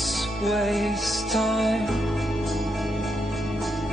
Let's waste time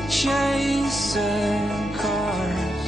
chasing cars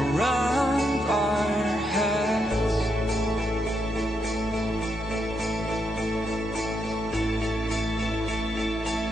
around our heads.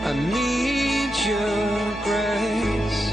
I need your grace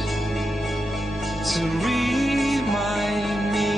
to remind me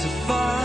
to find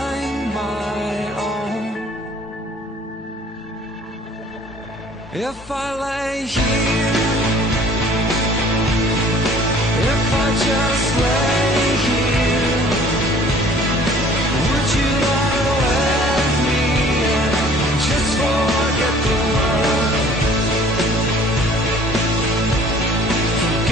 If I lay here,